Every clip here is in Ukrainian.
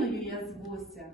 Україною я звуся.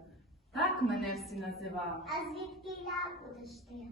Так мене всі називали. А звідки я будеш ти?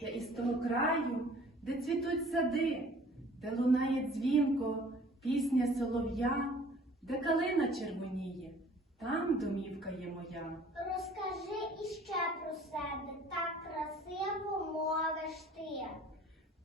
Я із того краю, де цвітуть сади, де лунає дзвінко, пісня солов'я, де калина червоніє, там домівка є моя. Розкажи іще про себе, так красиво мовиш ти.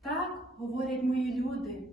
Так говорять мої люди,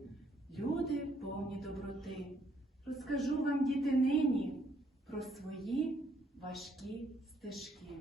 люди повні доброти. Розкажу вам, діти, нині про свої важкі стежки.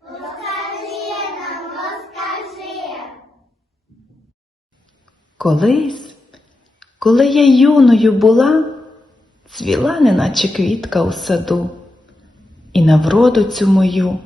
Розкажи нам, розкажи. Колись, коли я юною була, цвіла неначе квітка у саду, і на вроду цю мою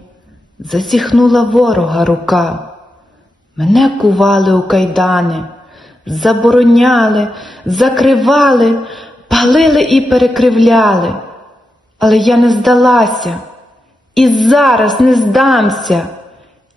засіхнула ворога рука. Мене кували у кайдани, забороняли, закривали, палили і перекривляли. Але я не здалася і зараз не здамся,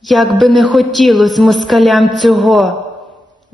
як би не хотілось москалям цього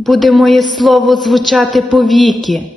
буде моє слово звучати повіки,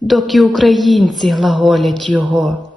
доки українці глаголять його.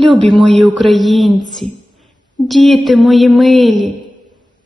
Любі мої українці, діти мої милі,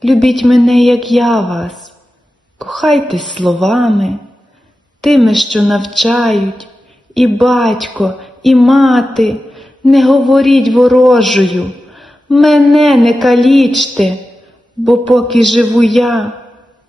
любіть мене, як я вас, кохайтесь словами, тими, що навчають, і батько, і мати, не говоріть ворожою, мене не калічте, бо поки живу я,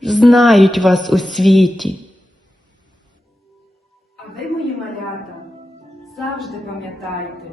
знають вас у світі. А ви, мої малята, завжди пам'ятайте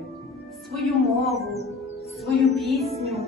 свою мову, свою пісню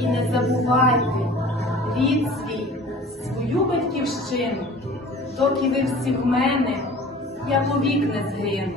і не забувайте рід свій, свою батьківщину, доки ви всі в мене, я повік не згину.